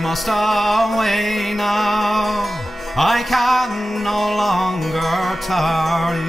must away now. I can no longer tarry.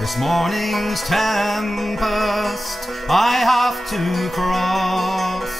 This morning's tempest I have to cross.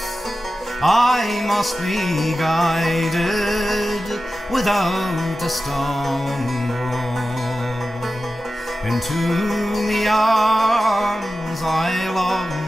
I must be guided without a stumble into the arms I love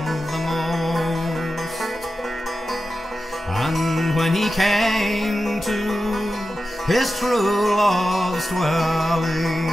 when he came to his true love's dwelling,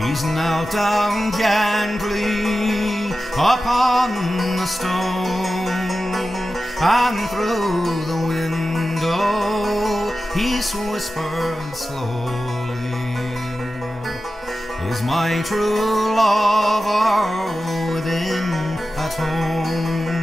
he's knelt down gently upon the stone, and through the window he's whispered slowly. Is my true lover within at home?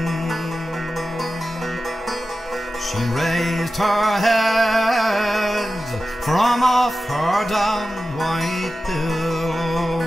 She raised her head from off her down white pillow.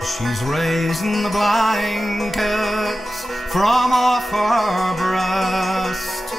She's raising the blankets from off her breast,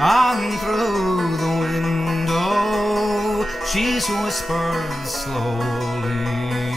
and through the window she's whispered slowly.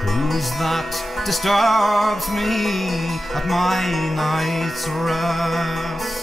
Who's that disturbs me at my night's rest?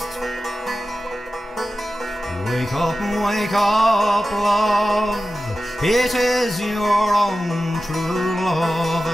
Wake up, wake up, love. It is your own true lover.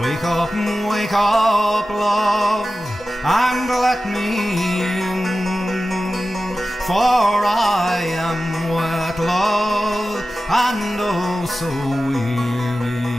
Wake up, wake up, love, and let me in. For I am wet, love, and oh so weary.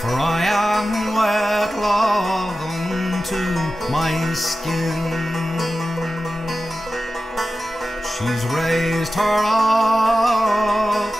For I am wet, love, unto my skin. She's raised her up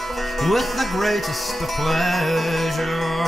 with the greatest of pleasure.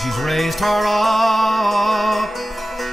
She's raised her up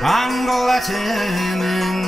and let him in,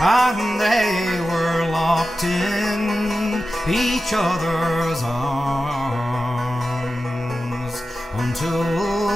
and they were locked in each other's arms until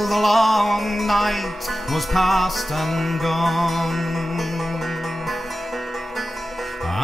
the long night was past and gone.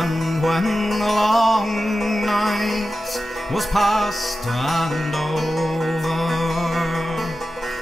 And when the long night was past and over,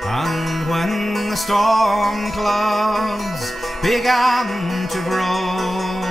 and when the storm clouds began to grow,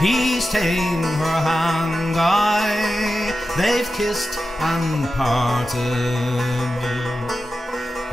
he's ta'en her hand, I, they've kissed and parted.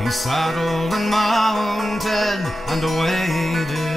He saddled and mounted and away awaited